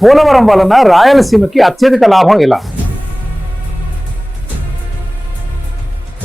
పోలవరం వలన రాయలసీమకి అత్యధిక లాభం ఇలా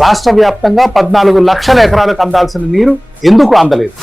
రాష్ట్ర వ్యాప్తంగా పద్నాలుగు లక్షల ఎకరాలకు అందాల్సిన నీరు ఎందుకు అందలేదు?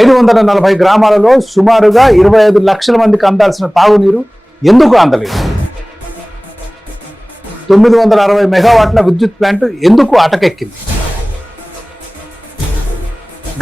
ఐదు వందల నలభై గ్రామాలలో సుమారుగా ఇరవై ఐదు లక్షల మందికి అందాల్సిన తాగునీరు ఎందుకు అందలేదు? తొమ్మిది వందల అరవై మెగావాట్ల విద్యుత్ ప్లాంట్ ఎందుకు అటకెక్కింది?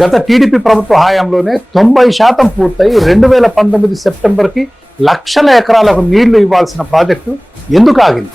గత టీడీపీ ప్రభుత్వ హయాంలోనే తొంభై శాతం పూర్తయి రెండు వేల పంతొమ్మిది సెప్టెంబర్కి లక్షల ఎకరాలకు నీళ్ళు ఇవ్వాల్సిన ప్రాజెక్టు ఎందుకు ఆగింది?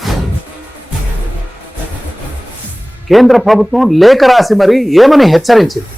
కేంద్ర ప్రభుత్వం లేఖ రాసి మరి ఏమని హెచ్చరించింది?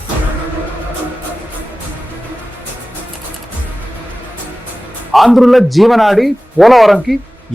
ఆంధ్రుల జీవనాడి పోలవరంకి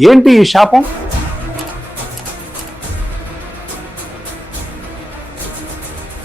ఏంటి ఈ శాపం?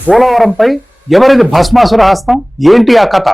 పోలవరంపై ఎవరిది భస్మాసుర హస్తం? ఏంటి ఆ కథ?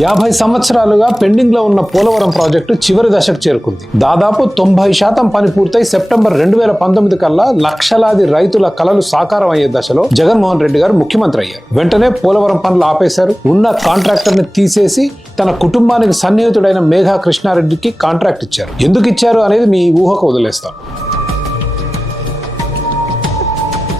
యాభై సంవత్సరాలుగా పెండింగ్లో ఉన్న పోలవరం ప్రాజెక్టు చివరి దశకు చేరుకుంది. దాదాపు తొంభై శాతం పని పూర్తయి సెప్టెంబర్ రెండు వేల పంతొమ్మిది కల్లా లక్షలాది రైతుల కలలు సాకారం అయ్యే దశలో జగన్మోహన్ రెడ్డి గారు ముఖ్యమంత్రి అయ్యారు. వెంటనే పోలవరం పనులు ఆపేశారు. ఉన్న కాంట్రాక్టర్ని తీసేసి తన కుటుంబానికి సన్నిహితుడైన మేఘా కృష్ణారెడ్డికి కాంట్రాక్ట్ ఇచ్చారు. ఎందుకు ఇచ్చారు అనేది మీ ఊహకు వదిలేస్తాను.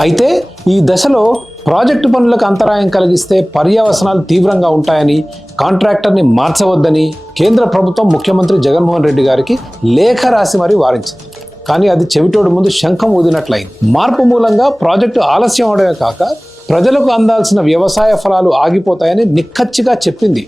అయితే ఈ దశలో ప్రాజెక్టు పనులకు అంతరాయం కలిగిస్తే పర్యావసనాలు తీవ్రంగా ఉంటాయని కాంట్రాక్టర్ని మార్చవద్దని కేంద్ర ప్రభుత్వం ముఖ్యమంత్రి జగన్మోహన్ రెడ్డి గారికి లేఖ రాసి మరీ వారించింది. కానీ అది చెవిటోడు ముందు శంఖం ఊదినట్లయింది. మార్పు మూలంగా ప్రాజెక్టు ఆలస్యం అవడమే కాక ప్రజలకు అందాల్సిన వ్యవసాయ ఫలాలు ఆగిపోతాయని నిక్కచ్చిగా చెప్పింది.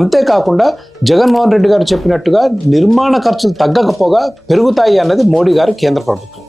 అంతేకాకుండా జగన్మోహన్ రెడ్డి గారు చెప్పినట్టుగా నిర్మాణ ఖర్చులు తగ్గకపోగా పెరుగుతాయి అన్నది మోడీ గారి కేంద్ర ప్రభుత్వం.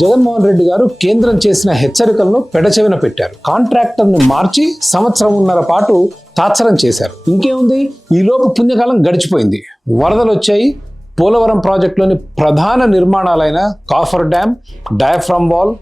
జగన్మోహన్ రెడ్డి గారు కేంద్రం చేసిన హెచ్చరికలను పెడచెవిన పెట్టారు. కాంట్రాక్టర్ని మార్చి సంవత్సరంన్నర పాటు తాత్సరం చేశారు. ఇంకేముంది? ఈలోపు పుణ్యకాలం గడిచిపోయింది. వరదలు వచ్చాయి. పోలవరం ప్రాజెక్టులోని ప్రధాన నిర్మాణాలైన coffer dam diaphragm wall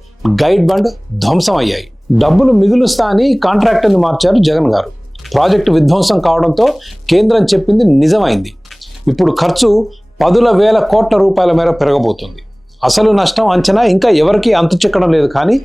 guide bund ధ్వంసం అయ్యాయి డబ్బులు మిగులుస్తా అని కాంట్రాక్టర్ని మార్చారు జగన్ గారు. ప్రాజెక్టు విధ్వంసం కావడంతో కేంద్రం చెప్పింది నిజమైంది. ఇప్పుడు ఖర్చు పదుల వేల కోట్ల రూపాయల మేర పెరగబోతుంది. అసలు నష్టం అంచనా ఇంకా ఎవరికీ అంతు చిక్కడం లేదు కానీ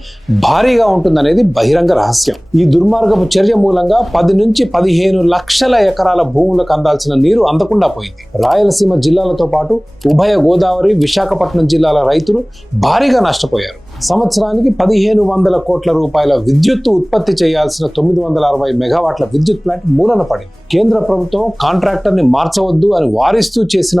భారీగా ఉంటుందనేది బహిరంగ రహస్యం. ఈ దుర్మార్గపు చర్య మూలంగా పది నుంచి పదిహేను లక్షల ఎకరాల భూములకు అందాల్సిన నీరు అందకుండా పోయింది. రాయలసీమ జిల్లాలతో పాటు ఉభయ గోదావరి విశాఖపట్నం జిల్లాల రైతులు భారీగా నష్టపోయారు. సంవత్సరానికి పదిహేను వందల కోట్ల రూపాయల విద్యుత్తు ఉత్పత్తి చేయాల్సిన తొమ్మిది వందల అరవై మెగావాట్ల విద్యుత్ ప్లాంట్ మూలన పడింది. కేంద్ర ప్రభుత్వం కాంట్రాక్టర్ని మార్చవద్దు అని వారిస్తూ చేసిన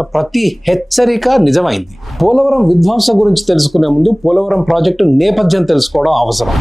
ప్రతి హెచ్చరిక నిజమైంది. పోలవరం విధ్వంసం గురించి తెలుసుకునే ముందు పోలవరం ప్రాజెక్టు నేపథ్యం తెలుసుకోవడం అవసరం.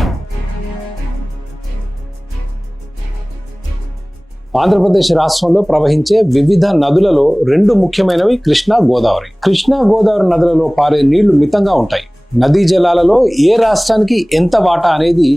ఆంధ్రప్రదేశ్ రాష్ట్రంలో ప్రవహించే వివిధ నదులలో రెండు ముఖ్యమైనవి కృష్ణా గోదావరి. కృష్ణా గోదావరి నదులలో పారే నీళ్ళు మితంగా ఉంటాయి. నదీ జలాలలో ఏ రాష్ట్రానికి ఎంత వాటా అనేది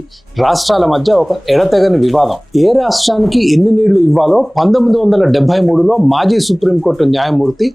రాష్ట్రాల మధ్య ఒక ఎడతెగని వివాదం. ఏ రాష్ట్రానికి ఎన్ని నీళ్ళు ఇవ్వాలో పంతొమ్మిది వందల డెబ్బై మూడులో మాజీ సుప్రీంకోర్టు న్యాయమూర్తి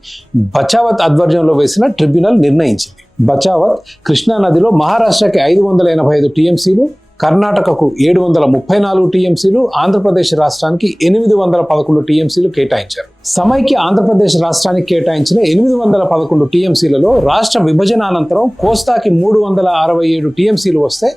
బచావత్ ఆధ్వర్యంలో వేసిన ట్రిబ్యునల్ నిర్ణయించింది. బచావత్ కృష్ణా నదిలో మహారాష్ట్రకి ఐదు వందల ఎనభై ఐదు టీఎంసీలు కర్ణాటకకు ఏడు వందల ముప్పై నాలుగు టీఎంసీలు ఆంధ్రప్రదేశ్ రాష్ట్రానికి ఎనిమిది వందల పదకొండు టీఎంసీలు కేటాయించారు. సమైక్య ఆంధ్రప్రదేశ్ రాష్ట్రానికి కేటాయించిన ఎనిమిది వందల పదకొండు టీఎంసీలలో రాష్ట్ర విభజన అనంతరం కోస్తాకి మూడు వందల అరవై ఏడు టీఎంసీలు వస్తే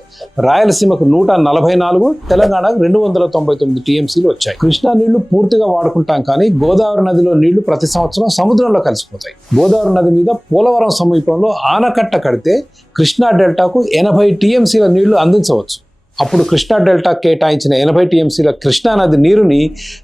రాయలసీమకు నూట నలభై నాలుగు తెలంగాణకు రెండు వందల తొంభై తొమ్మిది టీఎంసీలు వచ్చాయి. కృష్ణా నీళ్ళు పూర్తిగా వాడుకుంటాం కానీ గోదావరి నదిలో నీళ్ళు ప్రతి సంవత్సరం సముద్రంలో కలిసిపోతాయి. గోదావరి నది మీద పోలవరం సమీపంలో ఆనకట్ట కడితే కృష్ణా డెల్టాకు ఎనభై టీఎంసీల నీళ్ళు అందించవచ్చు. అప్పుడు కృష్ణా డెల్టా కేటాయించిన ఎనభై టీఎంసీల కృష్ణానది నీరుని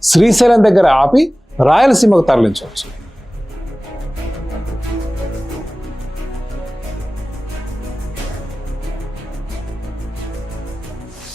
శ్రీశైలం దగ్గర ఆపి రాయలసీమకు తరలించవచ్చు.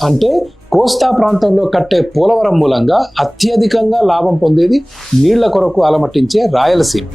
అంటే కోస్తా ప్రాంతంలో కట్టే పోలవరం మూలంగా అత్యధికంగా లాభం పొందేది నీళ్ళ కొరకు అలమటించే రాయలసీమ.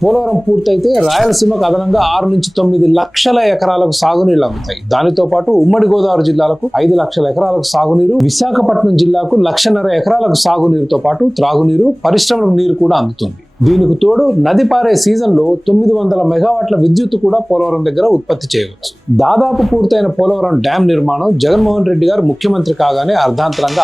పోలవరం పూర్తయితే రాయలసీమకు అదనంగా ఆరు నుంచి తొమ్మిది లక్షల ఎకరాలకు సాగునీళ్ళు అందుతాయి దానితో పాటు ఉమ్మడి గోదావరి జిల్లాలకు ఐదు లక్షల ఎకరాలకు సాగునీరు విశాఖపట్నం జిల్లాకు లక్షన్నర ఎకరాలకు సాగునీరుతో పాటు త్రాగునీరు పరిశ్రమలకు నీరు కూడా అందుతుంది. దీనికి తోడు నది పారే సీజన్లో తొమ్మిది వందల మెగావాట్ల విద్యుత్ కూడా పోలవరం దగ్గర ఉత్పత్తి చేయవచ్చు. దాదాపు పూర్తయిన పోలవరం డ్యాం నిర్మాణం జగన్మోహన్ రెడ్డి గారు ముఖ్యమంత్రి కాగానే అర్ధాంతరంగా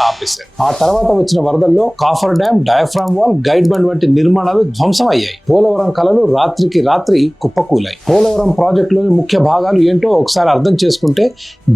ఆపేశారు. ఆ తర్వాత వచ్చిన వరదల్లో coffer dam diaphragm wall guide bund వంటి నిర్మాణాలు ధ్వంసం అయ్యాయి. పోలవరం కళలు రాత్రికి రాత్రి కుప్పకూలాయి. పోలవరం ప్రాజెక్టులోని ముఖ్య భాగాలు ఏంటో ఒకసారి అర్థం చేసుకుంటే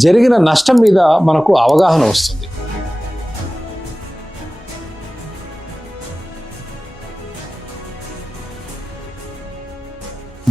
జరిగిన నష్టం మీద మనకు అవగాహన వస్తుంది.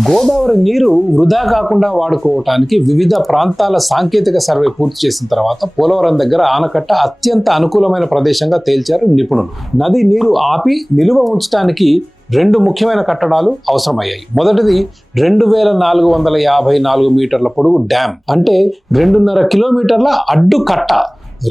గోదావరి నీరు వృధా కాకుండా వాడుకోవటానికి వివిధ ప్రాంతాల సాంకేతిక సర్వే పూర్తి చేసిన తర్వాత పోలవరం దగ్గర ఆనకట్ట అత్యంత అనుకూలమైన ప్రదేశంగా తేల్చారు నిపుణులు. నది నీరు ఆపి నిలువ ఉంచడానికి రెండు ముఖ్యమైన కట్టడాలు అవసరమయ్యాయి. మొదటిది రెండు వేల నాలుగు వందల యాభై నాలుగు మీటర్ల పొడవు డ్యామ్ అంటే రెండున్నర కిలోమీటర్ల అడ్డు కట్ట.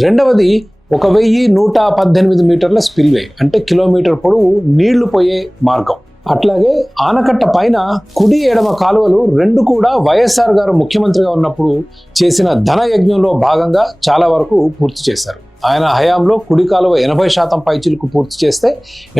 రెండవది ఒక వెయ్యి నూట పద్దెనిమిది మీటర్ల స్పిల్వే అంటే కిలోమీటర్ పొడవు నీళ్ళు పోయే మార్గం. అట్లాగే ఆనకట్ట పైన కుడి ఎడమ కాలువలు రెండు కూడా వైఎస్ఆర్ గారు ముఖ్యమంత్రిగా ఉన్నప్పుడు చేసిన ధన యజ్ఞంలో భాగంగా చాలా వరకు పూర్తి చేశారు. ఆయన హయాంలో కుడి కాలువ ఎనభై శాతం పైచిలకు పూర్తి చేస్తే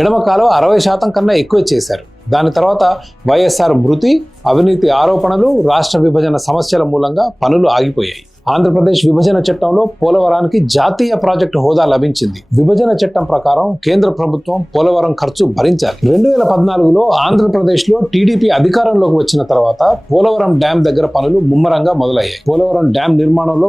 ఎడమ కాలువ అరవై శాతం కన్నా ఎక్కువ చేశారు. దాని తర్వాత వైఎస్ఆర్ మృతి అవినీతి ఆరోపణలు రాష్ట్ర విభజన సమస్యల మూలంగా పనులు ఆగిపోయాయి. ఆంధ్రప్రదేశ్ విభజన చట్టంలో పోలవరానికి జాతీయ ప్రాజెక్టు హోదా లభించింది. విభజన చట్టం ప్రకారం కేంద్ర ప్రభుత్వం పోలవరం ఖర్చు భరించాలి. రెండు వేల పద్నాలుగులో ఆంధ్రప్రదేశ్లో టీడీపీ అధికారంలోకి వచ్చిన తర్వాత పోలవరం డ్యాం దగ్గర పనులు ముమ్మరంగా మొదలయ్యాయి. పోలవరం డ్యాం నిర్మాణంలో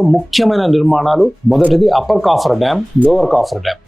ముఖ్యమైన నిర్మాణాలు మొదటిది upper coffer dam lower coffer dam.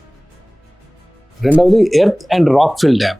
రెండవది earth and rock fill dam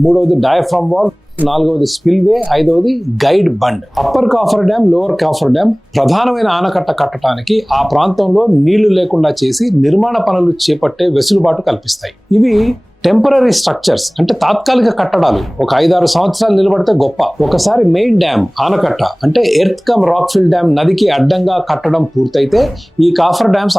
మూడవది డయాఫ్రమ్ వాల్ నాలుగవది స్పిల్వే ఐదవది guide bund. Upper coffer dam lower coffer dam ప్రధానమైన ఆనకట్ట కట్టడానికి ఆ ప్రాంతంలో నీళ్ళు లేకుండా చేసి నిర్మాణ పనులు చేపట్టే వెసులుబాటు కల్పిస్తాయి. ఇవి టెంపరీ స్ట్రక్చర్స్ అంటే తాత్కాలిక కట్టడాలు. ఒక ఐదారు సంవత్సరాలు నిలబడితే గొప్ప. ఒకసారి మెయిన్ డ్యామ్ ఆనకట్ట అంటే ఎర్త్ కమ్ రాక్ఫిల్ డ్యామ్ నదికి అడ్డంగా కట్టడం పూర్తయితే ఈ కాఫర్ డ్యామ్స్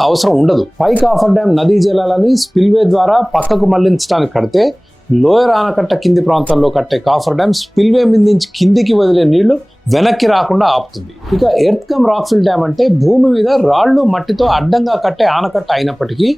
అవసరం ఉండదు. పై కాఫర్ డ్యామ్ నదీ జలాలని స్పిల్వే ద్వారా పక్కకు మళ్ళించడానికి కడితే లోయర్ ఆనకట్ట కింది ప్రాంతంలో కట్టే కాఫర్ డ్యామ్ స్పిల్వే మీద నుంచి కిందికి వదిలే నీళ్ళు వెనక్కి రాకుండా ఆపుతుంది. ఇక ఎర్త్ కమ్ రాక్ఫిల్ డ్యామ్ అంటే భూమి మీద రాళ్ళు మట్టితో అడ్డంగా కట్టే ఆనకట్ట అయినప్పటికీ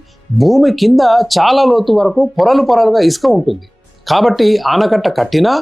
భూమి కింద చాలా లోతు వరకు పొరలు పొరలుగా ఇసుక ఉంటుంది. కాబట్టి ఆనకట్ట కట్టినా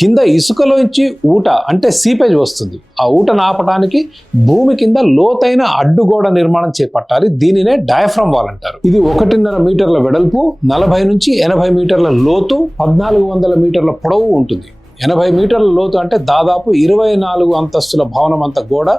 కింద ఇసుకలోంచి ఊట అంటే సీపేజ్ వస్తుంది. ఆ ఊటను ఆపటానికి భూమి కింద లోతైన అడ్డుగోడ నిర్మాణం చేపట్టాలి. దీనినే డయాఫ్రమ్ వాల్ అంటారు. ఇది ఒకటిన్నర మీటర్ల వెడల్పు నలభై నుంచి ఎనభై మీటర్ల లోతు పద్నాలుగు వందల మీటర్ల పొడవు ఉంటుంది. ఎనభై మీటర్ల లోతు అంటే దాదాపు ఇరవై నాలుగు అంతస్తుల భవనం అంత గోడ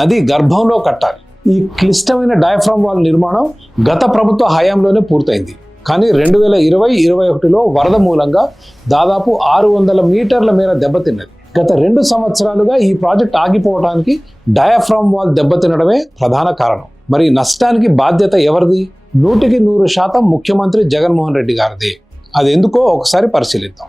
నది గర్భంలో కట్టాలి. ఈ క్లిష్టమైన డయాఫ్రమ్ వాల్ నిర్మాణం గత ప్రభుత్వ హయాంలోనే పూర్తయింది. కానీ రెండు వేల ఇరవై ఇరవై ఒకటిలో వరద మూలంగా దాదాపు ఆరు వందల మీటర్ల మేర దెబ్బతిన్నది గత రెండు సంవత్సరాలుగా ఈ ప్రాజెక్ట్ ఆగిపోవడానికి డయాఫ్రామ్ వాల్ దెబ్బతినడమే ప్రధాన కారణం. మరి నష్టానికి బాధ్యత ఎవరిది? నూటికి నూరు శాతం ముఖ్యమంత్రి జగన్మోహన్ రెడ్డి గారిదే. అది ఎందుకో ఒకసారి పరిశీలిద్దాం.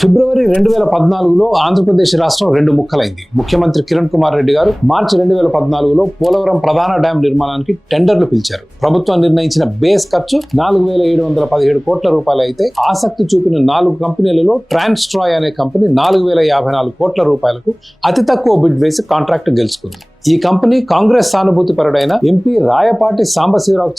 ఫిబ్రవరి రెండు వేల పద్నాలుగులో ఆంధ్రప్రదేశ్ రాష్ట్రం రెండు ముక్కలైంది. ముఖ్యమంత్రి కిరణ్ కుమార్ రెడ్డి గారు మార్చి రెండు వేల పద్నాలుగులో పోలవరం ప్రధాన డ్యాం నిర్మాణానికి టెండర్లు పిలిచారు. ప్రభుత్వం నిర్ణయించిన బేస్ ఖర్చు నాలుగు వేల ఏడు వందల పదిహేడు కోట్ల రూపాయలు అయితే ఆసక్తి చూపిన నాలుగు కంపెనీలలో ట్రాన్స్ట్రాయ్ అనే కంపెనీ నాలుగు వేల యాభై నాలుగు కోట్ల రూపాయలకు అతి తక్కువ బిడ్ వేసి కాంట్రాక్ట్ గెలుచుకుంది. ఈ కంపెనీ కాంగ్రెస్ సానుభూతిపరుడైన ఎంపీ రాయపాటి సాంబశివరావుకు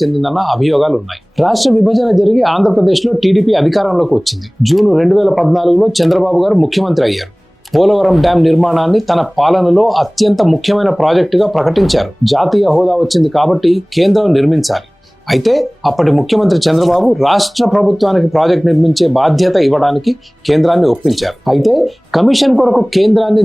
చెందిందన్న అభియోగాలు ఉన్నాయి రాష్ట్ర విభజన జరిగి ఆంధ్రప్రదేశ్లో టీడీపీ అధికారంలోకి వచ్చింది. జూన్ రెండు వేల పద్నాలుగులో చంద్రబాబు గారు ముఖ్యమంత్రి అయ్యారు. పోలవరం డ్యాం నిర్మాణాన్ని తన పాలనలో అత్యంత ముఖ్యమైన ప్రాజెక్టుగా ప్రకటించారు. జాతీయ హోదా వచ్చింది కాబట్టి కేంద్రం నిర్మించాలి. అయితే అప్పటి ముఖ్యమంత్రి చంద్రబాబు రాష్ట్ర ప్రభుత్వానికి ప్రాజెక్ట్ నిర్మించే బాధ్యత ఇవ్వడానికి కేంద్రాన్ని ఒప్పించారు. అయితే కమిషన్ కొరకు కేంద్రాన్ని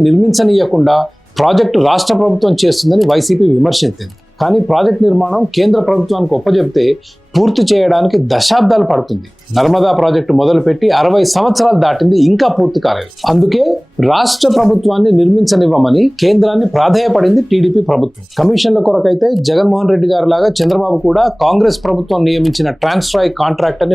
నిర్మించనీయకుండా ప్రాజెక్టు రాష్ట్ర ప్రభుత్వం చేస్తుందని వైసీపీ విమర్శించింది. కానీ ప్రాజెక్ట్ నిర్మాణం కేంద్ర ప్రభుత్వానికి ఒప్పజెప్తే పూర్తి చేయడానికి దశాబ్దాలు పడుతుంది. నర్మదా ప్రాజెక్టు మొదలుపెట్టి అరవై సంవత్సరాలు దాటింది ఇంకా పూర్తి కాలేదు. అందుకే రాష్ట్ర ప్రభుత్వాన్ని నిర్మించనివ్వమని కేంద్రాన్ని ప్రాధేయపడింది టీడీపీ ప్రభుత్వం. కమిషన్ల కొరకైతే జగన్మోహన్ రెడ్డి గారి లాగా చంద్రబాబు కూడా కాంగ్రెస్ ప్రభుత్వం నియమించిన ట్రాన్స్ట్రాయ్ కాంట్రాక్టర్ని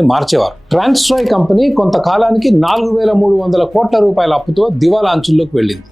మార్చేవారు. ట్రాన్స్ట్రాయ్ కంపెనీ కొంతకాలానికి నాలుగు వేల మూడు వందల కోట్ల రూపాయల అప్పుతో దివాలా అంచుల్లోకి వెళ్ళింది.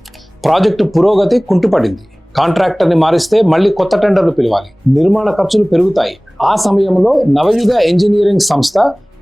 ప్రాజెక్టు పురోగతి కుంటుపడింది. కాంట్రాక్టర్ని మారిస్తే మళ్ళీ కొత్త టెండర్లు పిలవాలి. నిర్మాణ ఖర్చులు పెరుగుతాయి. ఆ సమయంలో నవయుగ ఇంజనీరింగ్ సంస్థ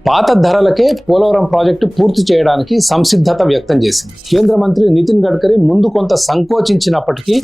పాత ధరలకే పోలవరం ప్రాజెక్టు పూర్తి చేయడానికి సంసిద్ధత వ్యక్తం చేసింది. కేంద్ర మంత్రి నితిన్ గడ్కరీ ముందు కొంత సంకోచించినప్పటికీ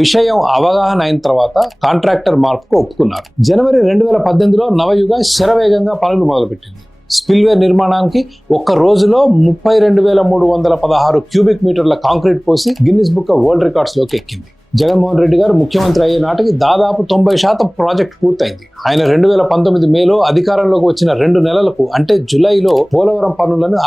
విషయం అవగాహన అయిన తర్వాత కాంట్రాక్టర్ మార్పుకు ఒప్పుకున్నారు. జనవరి రెండు వేల పద్దెనిమిదిలో నవయుగ శరవేగంగా పనులు మొదలుపెట్టింది. స్పిల్వే నిర్మాణానికి ఒక్క రోజులో ముప్పై రెండు వేల మూడు వందల పదహారు క్యూబిక్ మీటర్ల కాంక్రీట్ పోసి గిన్నిస్ బుక్ ఆఫ్ వరల్డ్ రికార్డ్స్లోకి ఎక్కింది. జగన్మోహన్ రెడ్డి గారు ముఖ్యమంత్రి అయ్యే నాటికి దాదాపు తొంభై శాతం ప్రాజెక్ట్ పూర్తయింది. ఆయన రెండు వేల పంతొమ్మిది మేలో అధికారంలోకి వచ్చిన రెండు నెలలకు అంటే జులైలో పోలవరం పనులను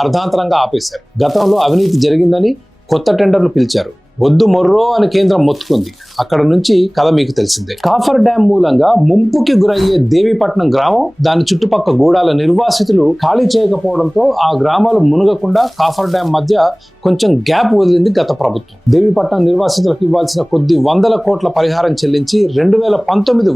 అర్ధాంతరంగా ఆపేశారు. గతంలో అవినీతి జరిగిందని కొత్త టెండర్లు పిలిచారు. వద్దు మొర్రో అని కేంద్రం మొత్తుకుంది. అక్కడ నుంచి కథ మీకు తెలిసిందే. కాఫర్ డ్యాం మూలంగా ముంపుకి గురయ్యే దేవీపట్నం గ్రామం దాని చుట్టుపక్క గూడాల నిర్వాసితులు ఖాళీ చేయకపోవడంతో ఆ గ్రామాలు మునగకుండా కాఫర్ డ్యాం మధ్య కొంచెం గ్యాప్ వదిలింది గత ప్రభుత్వం. దేవీపట్నం నిర్వాసితులకు ఇవ్వాల్సిన కొద్ది వందల కోట్ల పరిహారం చెల్లించి రెండు వేల పంతొమ్మిది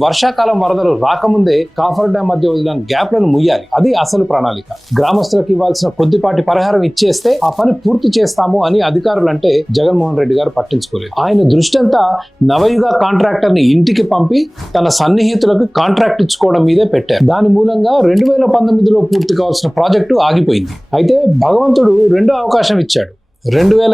వర్షాకాలం వరదలు రాకముందే కాఫర్ డ్యాం మధ్య వదిలిన గ్యాప్లను ముయ్యాలి. అది అసలు ప్రణాళిక. గ్రామస్తులకు ఇవ్వాల్సిన కొద్దిపాటి పరిహారం ఇచ్చేస్తే ఆ పని పూర్తి చేస్తాము అని అధికారులు అంటే జగన్మోహన్ రెడ్డి గారు పట్టించుకోలేదు. ఆయన దృష్టి అంతా నవయుగ కాంట్రాక్టర్ని ఇంటికి పంపి తన సన్నిహితులకు కాంట్రాక్ట్ ఇచ్చుకోవడం మీదే పెట్టారు. దాని మూలంగా రెండు వేల పంతొమ్మిదిలో పూర్తి కావాల్సిన ప్రాజెక్టు ఆగిపోయింది. అయితే భగవంతుడు రెండో అవకాశం ఇచ్చాడు. రెండు వేల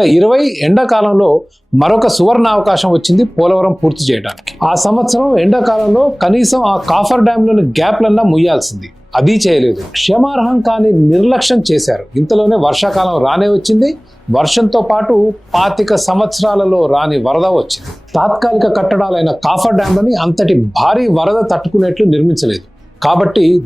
ఇరవై ఎండాకాలంలో మరొక సువర్ణ అవకాశం వచ్చింది పోలవరం పూర్తి చేయడానికి. ఆ సంవత్సరం ఎండాకాలంలో కనీసం ఆ కాఫర్ డ్యాంలోని గ్యాప్లన్నా ముయ్యాల్సింది. అది చేయలేదు. క్షమార్హం కాని నిర్లక్ష్యం చేశారు. ఇంతలోనే వర్షాకాలం రానే వచ్చింది. వర్షంతో పాటు పాతిక సంవత్సరాలలో రాని వరద వచ్చింది. తాత్కాలిక కట్టడాలైన కాఫర్ డ్యాంలని అంతటి భారీ వరద తట్టుకునేట్లు నిర్మించలేదు. కాబట్టి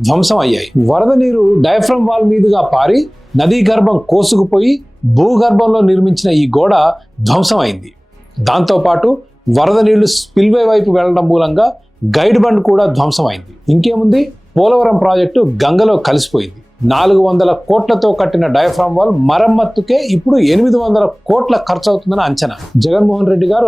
ధ్వంసం అయ్యాయి. వరద నీరు డయఫ్రమ్ వాల్ మీదుగా పారి నదీ గర్భం కోసుకుపోయి భూగర్భంలో నిర్మించిన ఈ గోడ ధ్వంసం అయింది. దాంతోపాటు వరద నీళ్ళు స్పిల్వే వైపు వెళ్ళడం మూలంగా గైడ్ బండ్ కూడా ధ్వంసం అయింది. ఇంకేముంది? పోలవరం ప్రాజెక్టు గంగలో కలిసిపోయింది. నాలుగు వందల కోట్లతో కట్టిన డయాఫ్రామ్ వాల్ మరమ్మత్తుకే ఇప్పుడు ఎనిమిది వందల కోట్ల ఖర్చు అవుతుందని అంచనా. జగన్మోహన్ రెడ్డి గారు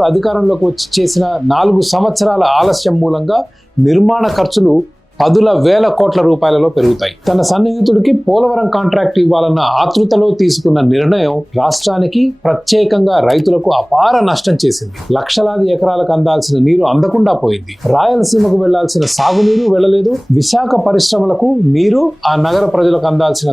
అధికారంలోకి వచ్చి చేసిన నాలుగు సంవత్సరాల ఆలస్యం మూలంగా నిర్మాణ ఖర్చులు పదుల వేల కోట్ల రూపాయలలో పెరుగుతాయి. తన సన్నిహితుడికి పోలవరం కాంట్రాక్ట్ ఇవ్వాలన్న ఆతృతలో తీసుకున్న నిర్ణయం రాష్ట్రానికి ప్రత్యేకంగా రైతులకు అపార నష్టం చేసింది. లక్షలాది ఎకరాలకు అందాల్సిన నీరు అందకుండా పోయింది. రాయలసీమకు వెళ్ళాల్సిన సాగునీరు వెళ్ళలేదు. విశాఖ పరిశ్రమలకు నీరు ఆ నగర ప్రజలకు అందాల్సిన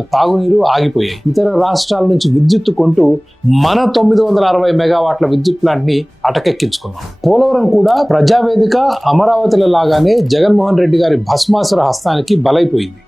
తాగునీరు ఆగిపోయాయి. ఇతర రాష్ట్రాల నుంచి విద్యుత్తు కొంటూ మన తొమ్మిది వందల అరవై మెగావాట్ల విద్యుత్ ప్లాంట్ని అటకెక్కించుకున్నాం. పోలవరం కూడా ప్రజావేదిక అమరావతిల లాగానే జగన్మోహన్ రెడ్డి గారి భస్మ భస్మాసుర హస్తానికి బలైపోయింది